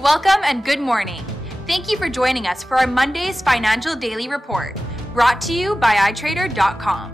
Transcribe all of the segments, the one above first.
Welcome and good morning. Thank you for joining us for our Monday's Financial Daily Report, brought to you by iTrader.com.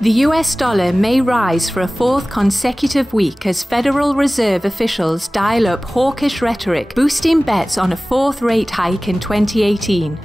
The US dollar may rise for a fourth consecutive week as Federal Reserve officials dial up hawkish rhetoric, boosting bets on a fourth rate hike in 2018.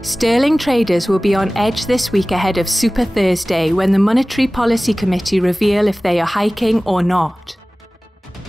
Sterling traders will be on edge this week ahead of Super Thursday when the Monetary Policy Committee reveal if they are hiking or not.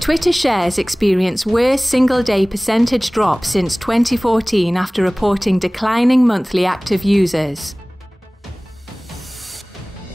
Twitter shares experience worst single day percentage drop since 2014 after reporting declining monthly active users.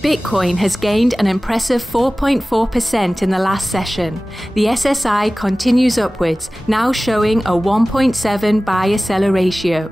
Bitcoin has gained an impressive 4.4% in the last session. The SSI continues upwards, now showing a 1.7 buyer seller ratio.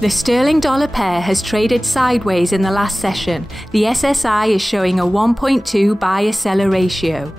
The sterling dollar pair has traded sideways in the last session. The SSI is showing a 1.2 buyer seller ratio.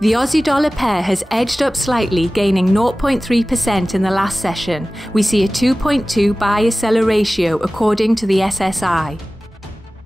The Aussie dollar pair has edged up slightly, gaining 0.3% in the last session. We see a 2.2 buyer seller ratio according to the SSI.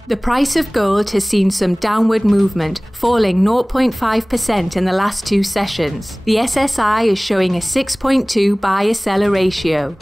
The price of gold has seen some downward movement, falling 0.5% in the last two sessions. The SSI is showing a 6.2 buyer seller ratio.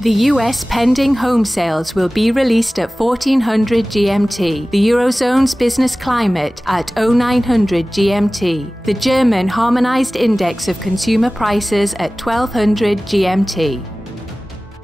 The US pending home sales will be released at 1400 GMT, the Eurozone's business climate at 0900 GMT, the German Harmonized Index of Consumer Prices at 1200 GMT.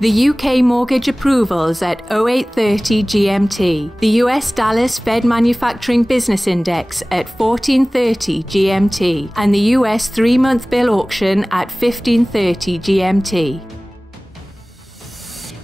The UK mortgage approvals at 0830 GMT, the US Dallas Fed Manufacturing Business Index at 1430 GMT, and the US three month bill auction at 1530 GMT.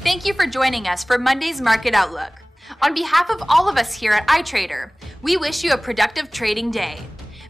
Thank you for joining us for Monday's Market Outlook. On behalf of all of us here at iTrader, we wish you a productive trading day.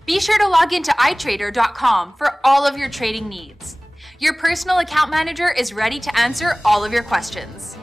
Be sure to log into iTrader.com for all of your trading needs. Your personal account manager is ready to answer all of your questions.